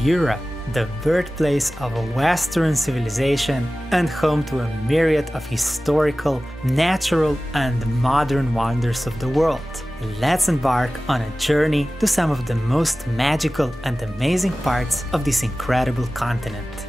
Europe, the birthplace of a Western civilization and home to a myriad of historical, natural, and modern wonders of the world. Let's embark on a journey to some of the most magical and amazing parts of this incredible continent.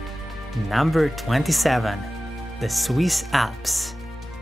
Number 27 The Swiss Alps.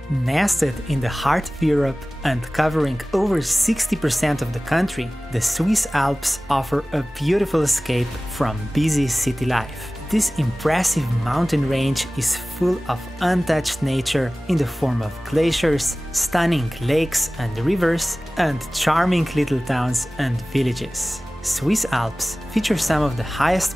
Nested in the heart of Europe and covering over 60% of the country, the Swiss Alps offer a beautiful escape from busy city life. This impressive mountain range is full of untouched nature in the form of glaciers, stunning lakes and rivers, and charming little towns and villages. Swiss Alps feature some of the highest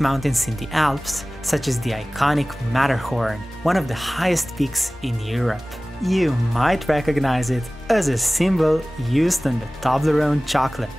mountains in the Alps, such as the iconic Matterhorn, one of the highest peaks in Europe. You might recognize it as a symbol used on the Toblerone chocolate.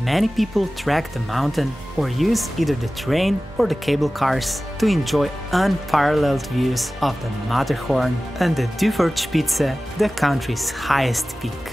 Many people trek the mountain or use either the train or the cable cars to enjoy unparalleled views of the Matterhorn and the Dufourspitze, the country's highest peak.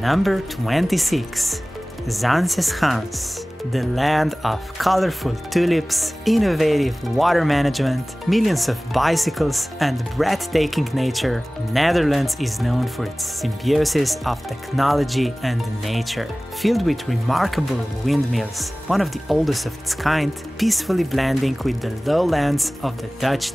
Number 26 Zaanse Schans the land of colorful tulips, innovative water management, millions of bicycles, and breathtaking nature, Netherlands is known for its symbiosis of technology and nature. Filled with remarkable windmills, one of the oldest of its kind, peacefully blending with the lowlands of the Dutch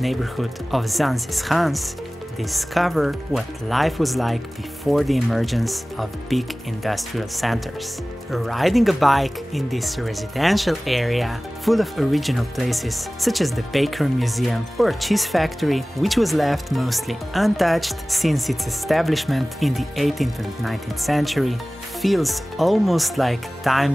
neighborhood of Zaanse Schans, discover what life was like before the emergence of big industrial centers. Riding a bike in this residential area, full of original places such as the Baker Museum or a cheese factory, which was left mostly untouched since its establishment in the 18th and 19th century, feels almost like time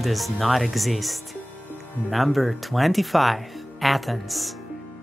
does not exist. Number 25 Athens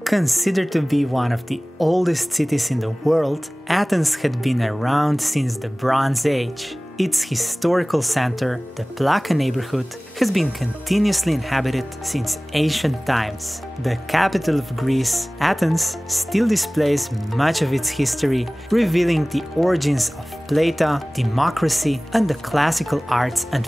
Considered to be one of the oldest cities in the world, Athens had been around since the Bronze Age. Its historical center, the Plaka neighborhood, has been continuously inhabited since ancient times. The capital of Greece, Athens, still displays much of its history, revealing the origins of Plato, democracy, and the classical arts and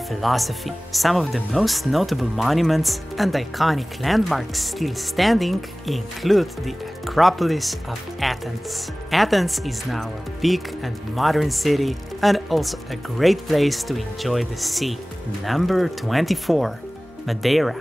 philosophy. Some of the most notable monuments and iconic landmarks still standing include the Acropolis of Athens. Athens is now a big and modern city and also a great place to enjoy the sea. Number 24 Madeira.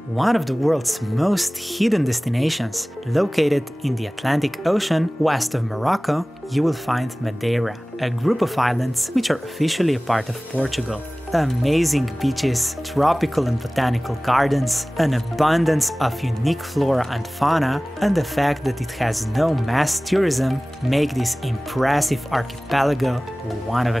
One of the world's most hidden destinations, located in the Atlantic Ocean west of Morocco, you will find Madeira, a group of islands which are officially a part of Portugal. Amazing beaches, tropical and botanical gardens, an abundance of unique flora and fauna, and the fact that it has no mass tourism make this impressive archipelago one of a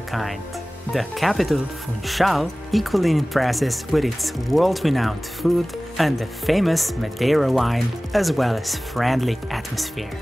kind. The capital, Funchal, equally impresses with its world-renowned food and the famous Madeira wine, as well as friendly atmosphere.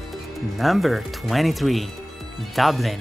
Number 23. Dublin.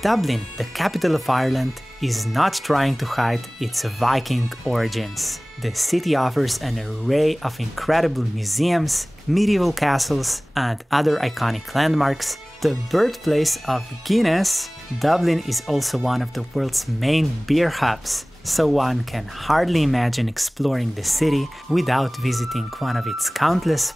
Dublin, the capital of Ireland, is not trying to hide its Viking origins. The city offers an array of incredible museums, medieval castles, and other iconic landmarks, the birthplace of Guinness, Dublin is also one of the world's main beer hubs, so one can hardly imagine exploring the city without visiting one of its countless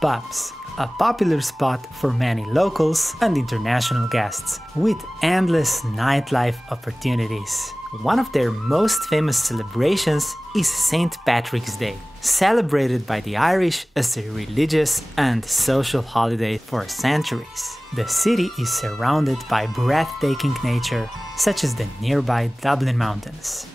pubs. A popular spot for many locals and international guests, with endless nightlife opportunities. One of their most famous celebrations is St. Patrick's Day, celebrated by the Irish as a religious and social holiday for centuries. The city is surrounded by breathtaking nature, such as the nearby Dublin Mountains.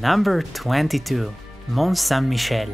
Number 22 Mont Saint Michel.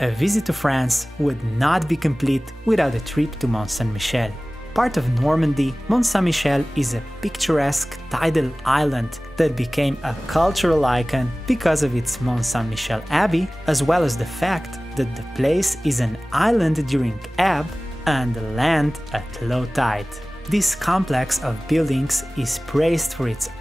A visit to France would not be complete without a trip to Mont Saint Michel. Part of Normandy, Mont Saint Michel is a picturesque tidal island that became a cultural icon because of its Mont Saint Michel Abbey, as well as the fact that the place is an island during ebb and land at low tide. This complex of buildings is praised for its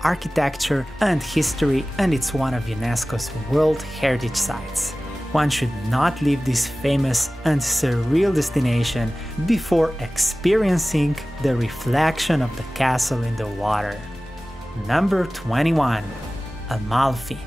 architecture and history and it's one of UNESCO's World Heritage Sites. One should not leave this famous and surreal destination before experiencing the reflection of the castle in the water. Number 21 Amalfi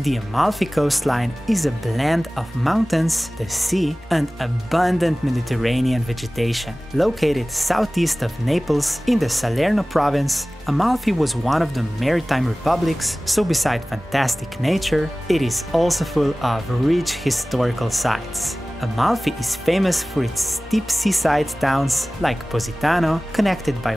The Amalfi coastline is a blend of mountains, the sea, and abundant Mediterranean vegetation. Located southeast of Naples in the Salerno province, Amalfi was one of the maritime republics, so beside fantastic nature, it is also full of rich historical sites. Amalfi is famous for its steep seaside towns like Positano, connected by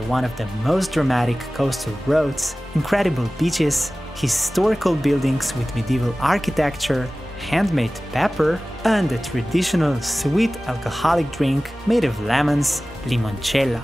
one of the most dramatic coastal roads, incredible beaches, historical buildings with medieval architecture, handmade pepper, and a traditional sweet alcoholic drink made of lemons, limoncello.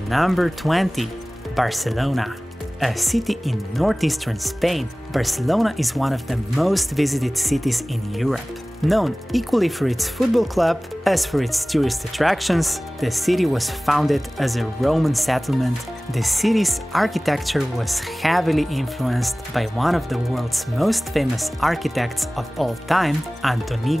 Number 20. Barcelona. A city in northeastern Spain, Barcelona is one of the most visited cities in Europe. Known equally for its football club as for its tourist attractions, the city was founded as a Roman settlement. The city's architecture was heavily influenced by one of the world's most famous architects of all time, Antoni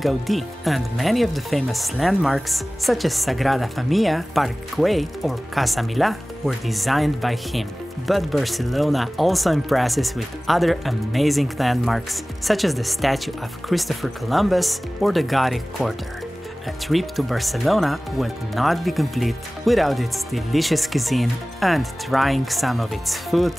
Gaudí, and many of the famous landmarks, such as Sagrada Familia, Parc Güell, or Casa Milà, were designed by him but Barcelona also impresses with other amazing landmarks such as the statue of Christopher Columbus or the Gothic Quarter. A trip to Barcelona would not be complete without its delicious cuisine and trying some of its food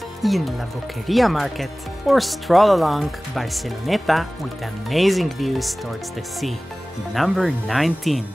in La Boqueria market or stroll along Barceloneta with amazing views towards the sea. Number 19.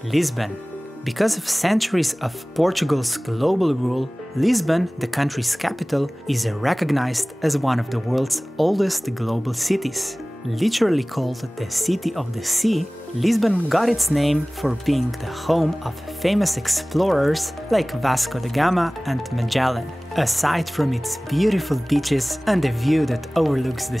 Lisbon. Because of centuries of Portugal's global rule, Lisbon, the country's capital, is recognized as one of the world's oldest global cities. Literally called the City of the Sea, Lisbon got its name for being the home of famous explorers like Vasco da Gama and Magellan. Aside from its beautiful beaches and the view that overlooks the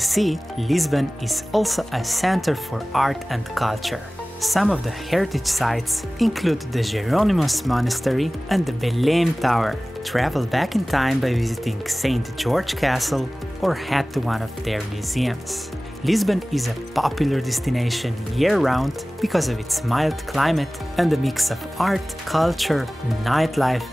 sea, Lisbon is also a center for art and culture. Some of the heritage sites include the Jeronimos Monastery and the Belém Tower. Travel back in time by visiting St. George Castle or head to one of their museums. Lisbon is a popular destination year-round because of its mild climate and the mix of art, culture, nightlife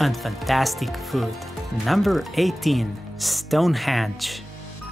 and fantastic food. Number 18. Stonehenge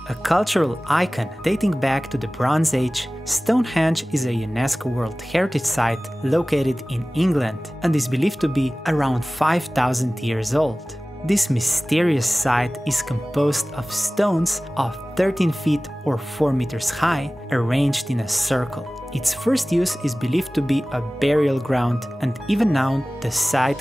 a cultural icon dating back to the Bronze Age, Stonehenge is a UNESCO World Heritage Site located in England and is believed to be around 5000 years old. This mysterious site is composed of stones of 13 feet or 4 meters high, arranged in a circle. Its first use is believed to be a burial ground, and even now the site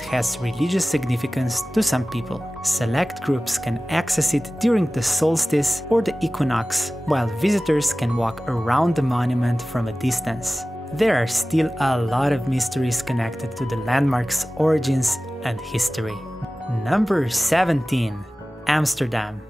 has religious significance to some people. Select groups can access it during the solstice or the equinox, while visitors can walk around the monument from a distance. There are still a lot of mysteries connected to the landmark's origins and history. Number 17 Amsterdam.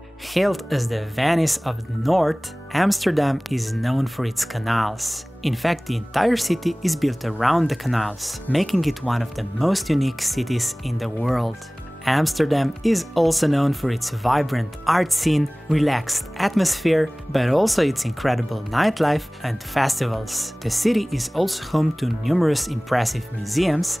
Hailed as the Venice of the North, Amsterdam is known for its canals. In fact, the entire city is built around the canals, making it one of the most unique cities in the world. Amsterdam is also known for its vibrant art scene, relaxed atmosphere, but also its incredible nightlife and festivals. The city is also home to numerous impressive museums,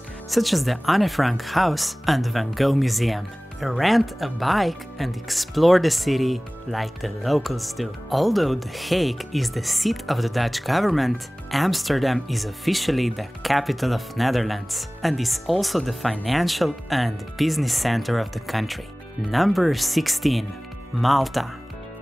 such as the Anne Frank House and Van Gogh Museum. Rent a bike and explore the city like the locals do. Although The Hague is the seat of the Dutch government, Amsterdam is officially the capital of Netherlands and is also the financial and business center of the country. Number 16. Malta.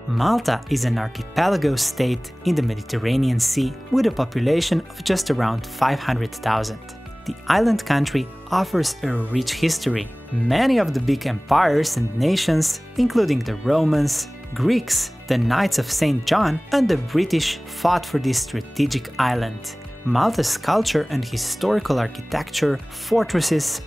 Malta is an archipelago state in the Mediterranean Sea with a population of just around 500,000. The island country offers a rich history. Many of the big empires and nations, including the Romans, Greeks, the Knights of St. John, and the British fought for this strategic island. Malta's culture and historical architecture, fortresses,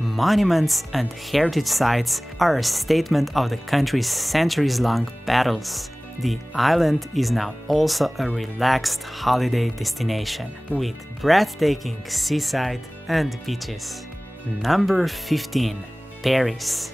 monuments, and heritage sites are a statement of the country's centuries long battles. The island is now also a relaxed holiday destination with breathtaking seaside and beaches. Number 15 Paris.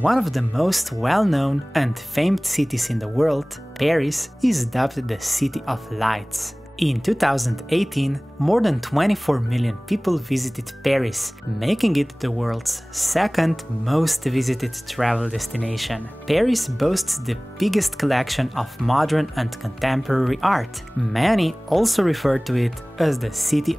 One of the most well known and famed cities in the world, Paris is dubbed the City of Lights. In 2018, more than 24 million people visited Paris, making it the world's second most visited travel destination. Paris boasts the biggest collection of modern and contemporary art. Many also refer to it as the city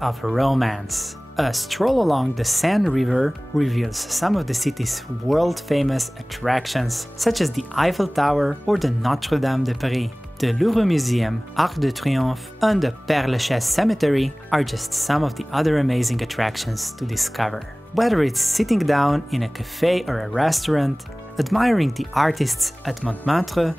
of romance. A stroll along the Seine River reveals some of the city's world famous attractions, such as the Eiffel Tower or the Notre Dame de Paris. The Louvre Museum, Arc de Triomphe, and the Père Lachaise Cemetery are just some of the other amazing attractions to discover. Whether it's sitting down in a cafe or a restaurant, admiring the artists at Montmartre,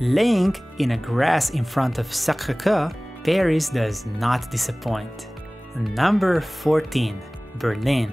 laying in a grass in front of Sacré-Cœur, Paris does not disappoint. Number 14 Berlin.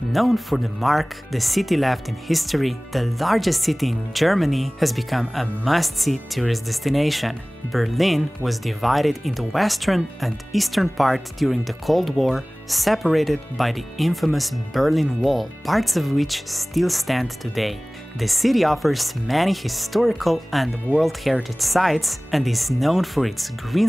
Known for the mark the city left in history, the largest city in Germany has become a must see tourist destination. Berlin was divided into western and eastern part during the Cold War, separated by the infamous Berlin Wall, parts of which still stand today. The city offers many historical and World Heritage sites and is known for its green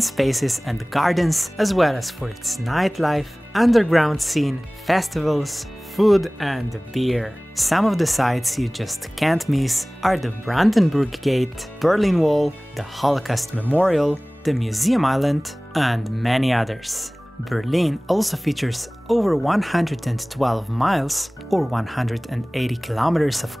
spaces and gardens, as well as for its nightlife, underground scene, festivals, food and beer. Some of the sites you just can't miss are the Brandenburg Gate, Berlin Wall, the Holocaust Memorial, the Museum Island, and many others. Berlin also features over 112 miles or 180 kilometers of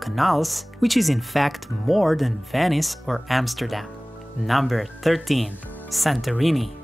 canals, which is in fact more than Venice or Amsterdam. Number 13. Santorini.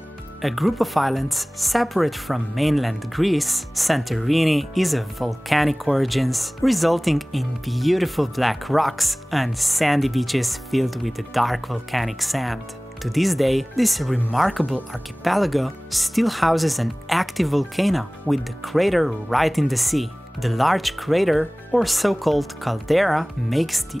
A group of islands separate from mainland Greece, Santorini is of volcanic origins, resulting in beautiful black rocks and sandy beaches filled with dark volcanic sand. To this day, this remarkable archipelago still houses an active volcano with the crater right in the sea. The large crater, or so-called caldera, makes the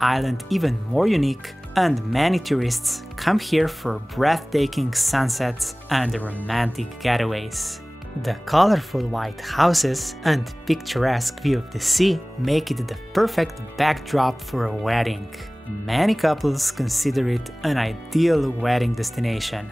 island even more unique and many tourists come here for breathtaking sunsets and romantic getaways. The colorful white houses and picturesque view of the sea make it the perfect backdrop for a wedding. Many couples consider it an ideal wedding destination.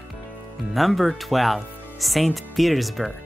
Number 12. St. Petersburg.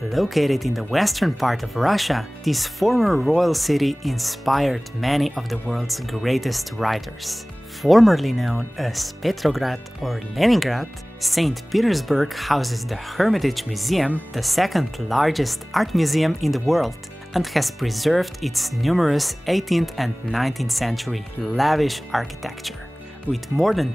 Located in the western part of Russia, this former royal city inspired many of the world's greatest writers. Formerly known as Petrograd or Leningrad, St. Petersburg houses the Hermitage Museum, the second largest art museum in the world and has preserved its numerous 18th and 19th century lavish architecture. With more than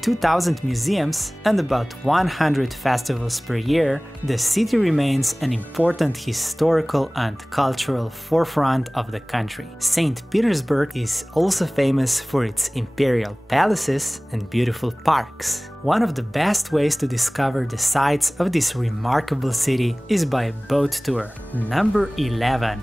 2000 museums and about 100 festivals per year, the city remains an important historical and cultural forefront of the country. St. Petersburg is also famous for its imperial palaces and beautiful parks. One of the best ways to discover the sights of this remarkable city is by boat tour. Number 11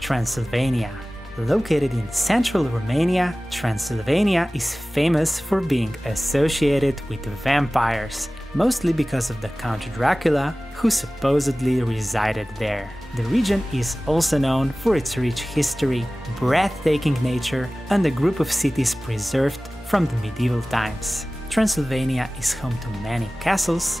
Transylvania. Located in central Romania, Transylvania is famous for being associated with vampires, mostly because of the Count Dracula, who supposedly resided there. The region is also known for its rich history, breathtaking nature, and a group of cities preserved from the medieval times. Transylvania is home to many castles,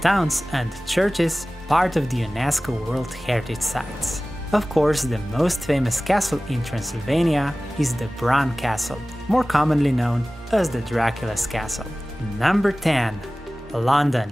towns, and churches, part of the UNESCO World Heritage Sites. Of course, the most famous castle in Transylvania is the Bran Castle, more commonly known as the Dracula's Castle. Number 10. London.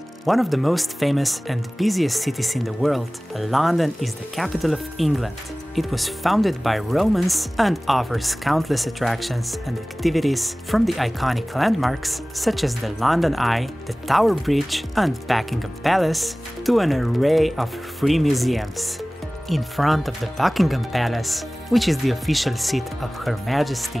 One of the most famous and busiest cities in the world, London is the capital of England. It was founded by Romans and offers countless attractions and activities from the iconic landmarks such as the London Eye, the Tower Bridge and Buckingham Palace to an array of free museums in front of the Buckingham Palace, which is the official seat of Her Majesty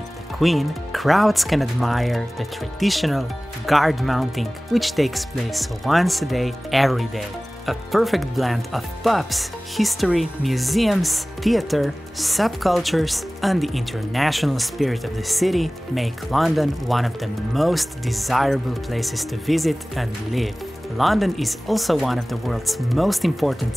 the Queen, crowds can admire the traditional guard mounting, which takes place once a day, every day. A perfect blend of pubs, history, museums, theater, subcultures, and the international spirit of the city make London one of the most desirable places to visit and live. London is also one of the world's most important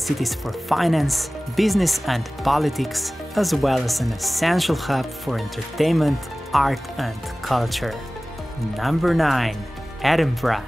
cities for finance, business and politics, as well as an essential hub for entertainment, art and culture. Number 9. Edinburgh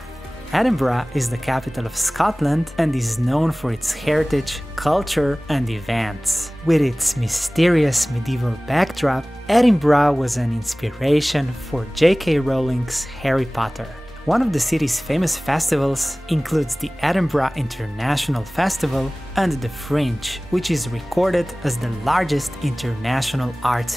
Edinburgh is the capital of Scotland and is known for its heritage, culture, and events. With its mysterious medieval backdrop, Edinburgh was an inspiration for J.K. Rowling's Harry Potter. One of the city's famous festivals includes the Edinburgh International Festival and the Fringe, which is recorded as the largest international arts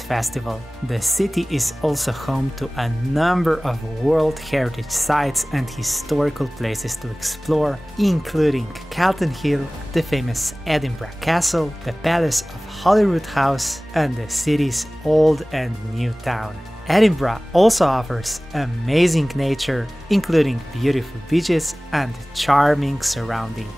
festival. The city is also home to a number of World Heritage sites and historical places to explore, including Calton Hill, the famous Edinburgh Castle, the Palace of Holyrood House, and the city's old and new town. Edinburgh also offers amazing nature, including beautiful beaches and charming surrounding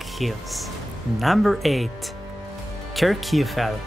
hills. Number 8. Kirkjufell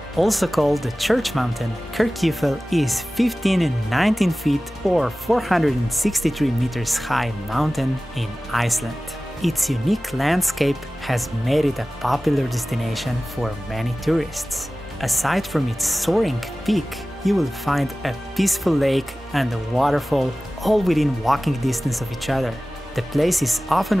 also called the Church Mountain, Kirkjufell is 15 and 19 feet or 463 meters high mountain in Iceland. Its unique landscape has made it a popular destination for many tourists. Aside from its soaring peak, you will find a peaceful lake and a waterfall all within walking distance of each other. The place is often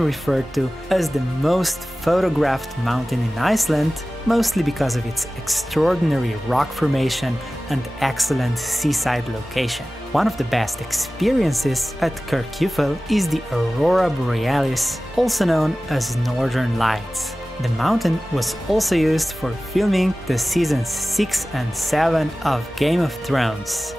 referred to as the most photographed mountain in Iceland, mostly because of its extraordinary rock formation and excellent seaside location. One of the best experiences at Kirkjufell is the Aurora Borealis, also known as Northern Lights. The mountain was also used for filming the seasons 6 and 7 of Game of Thrones.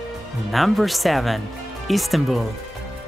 Number 7. Istanbul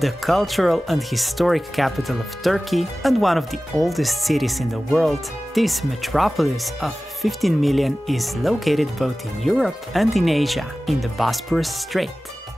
the cultural and historic capital of Turkey and one of the oldest cities in the world, this metropolis of 15 million is located both in Europe and in Asia, in the Bosporus Strait.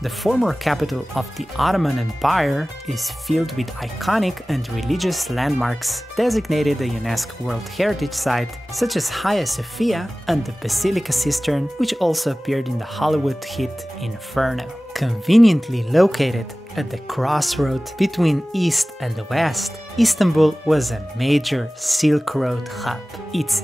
The former capital of the Ottoman Empire is filled with iconic and religious landmarks designated a UNESCO World Heritage Site, such as Hagia Sophia and the Basilica Cistern, which also appeared in the Hollywood hit Inferno. Conveniently located at the crossroad between East and the West, Istanbul was a major Silk Road hub. Its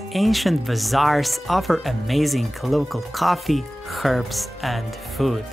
ancient bazaars offer amazing local coffee, herbs, and food.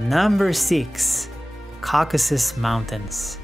Number 6. Caucasus Mountains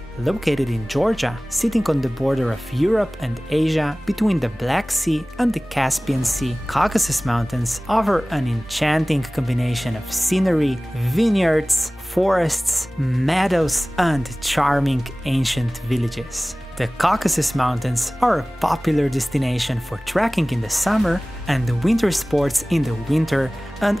Located in Georgia, sitting on the border of Europe and Asia between the Black Sea and the Caspian Sea, Caucasus Mountains offer an enchanting combination of scenery, vineyards, forests, meadows, and charming ancient villages. The Caucasus Mountains are a popular destination for trekking in the summer and winter sports in the winter and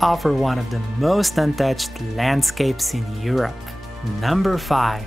offer one of the most untouched landscapes in Europe. Number 5.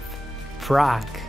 Prague.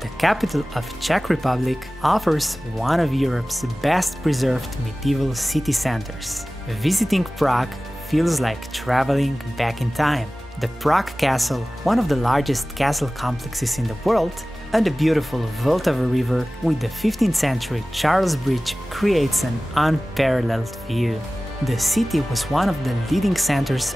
The capital of Czech Republic offers one of Europe's best preserved medieval city centers. Visiting Prague feels like traveling back in time. The Prague Castle, one of the largest castle complexes in the world, and the beautiful Vltava river with the 15th century Charles Bridge creates an unparalleled view. The city was one of the leading centers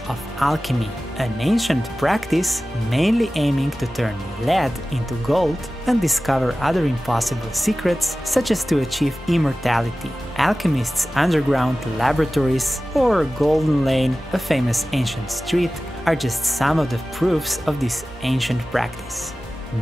of alchemy, an ancient practice mainly aiming to turn lead into gold and discover other impossible secrets, such as to achieve immortality. Alchemists' underground laboratories or Golden Lane, a famous ancient street, are just some of the proofs of this ancient practice.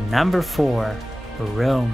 Number 4. Rome.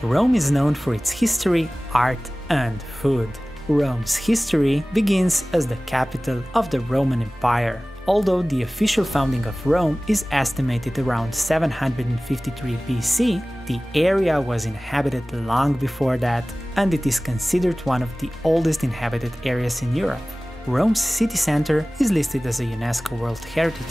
Rome is known for its history, art, and food. Rome's history begins as the capital of the Roman Empire. Although the official founding of Rome is estimated around 753 BC, the area was inhabited long before that, and it is considered one of the oldest inhabited areas in Europe. Rome's city center is listed as a UNESCO World Heritage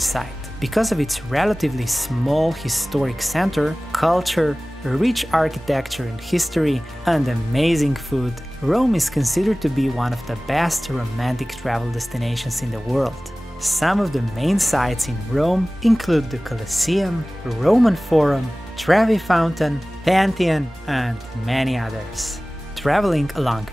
Site. Because of its relatively small historic center, culture, rich architecture and history, and amazing food, Rome is considered to be one of the best romantic travel destinations in the world. Some of the main sites in Rome include the Colosseum, Roman Forum, Trevi Fountain, Pantheon, and many others. Traveling along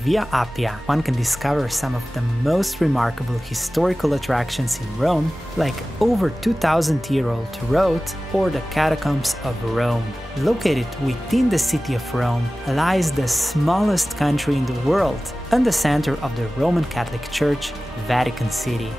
Via Appia, one can discover some of the most remarkable historical attractions in Rome, like over 2000 year old road or the catacombs of Rome. Located within the city of Rome lies the smallest country in the world and the center of the Roman Catholic Church, Vatican City.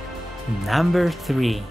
Number 3.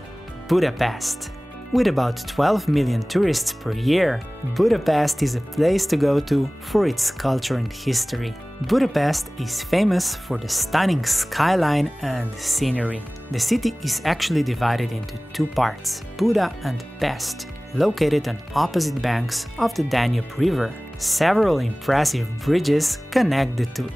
Budapest With about 12 million tourists per year, Budapest is a place to go to for its culture and history. Budapest is famous for the stunning skyline and scenery. The city is actually divided into two parts, Buda and Pest, located on opposite banks of the Danube River. Several impressive bridges connect the two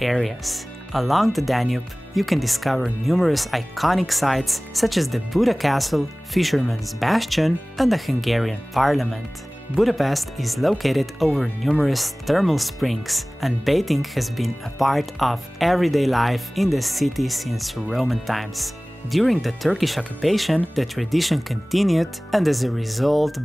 areas. Along the Danube, you can discover numerous iconic sites such as the Buda Castle, Fisherman's Bastion, and the Hungarian Parliament. Budapest is located over numerous thermal springs, and bathing has been a part of everyday life in the city since Roman times. During the Turkish occupation, the tradition continued, and as a result,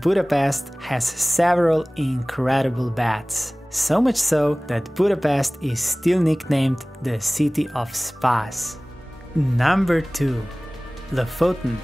Budapest has several incredible baths. So much so that Budapest is still nicknamed the City of Spas. Number 2 Lofoten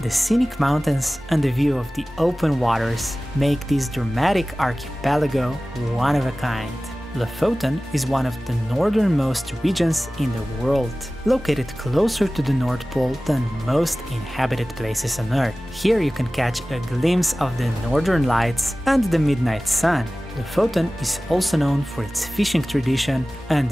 the scenic mountains and the view of the open waters make this dramatic archipelago one of a kind. Lofoten is one of the northernmost regions in the world, located closer to the North Pole than most inhabited places on Earth. Here you can catch a glimpse of the northern lights and the midnight sun, Lofoten is also known for its fishing tradition, and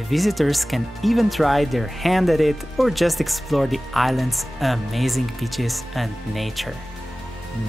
visitors can even try their hand at it or just explore the island's amazing beaches and nature.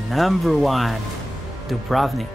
Number 1 Dubrovnik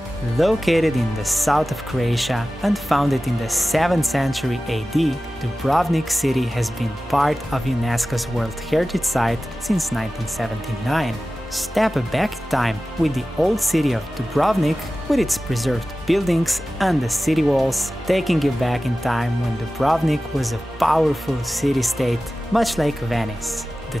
Located in the south of Croatia and founded in the 7th century AD, Dubrovnik city has been part of UNESCO's World Heritage Site since 1979. Step back in time with the old city of Dubrovnik with its preserved buildings and the city walls, taking you back in time when Dubrovnik was a powerful city-state, much like Venice. The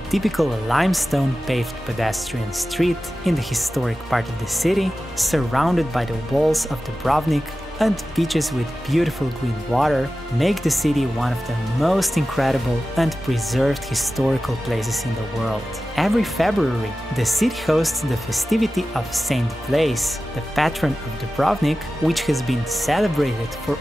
typical limestone paved pedestrian street in the historic part of the city, surrounded by the walls of Dubrovnik and beaches with beautiful green water make the city one of the most incredible and preserved historical places in the world. Every February, the city hosts the festivity of Saint Blaise, the patron of Dubrovnik, which has been celebrated for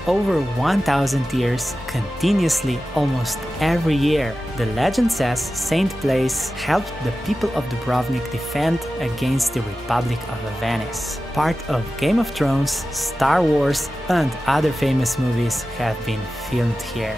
over 1000 years continuously almost every year. The legend says Saint Blaise helped the people of Dubrovnik defend against the Republic of Venice. Part of Game of Thrones, Star Wars, and other famous movies have been filmed here.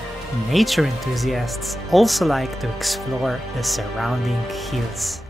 Nature enthusiasts also like to explore the surrounding hills.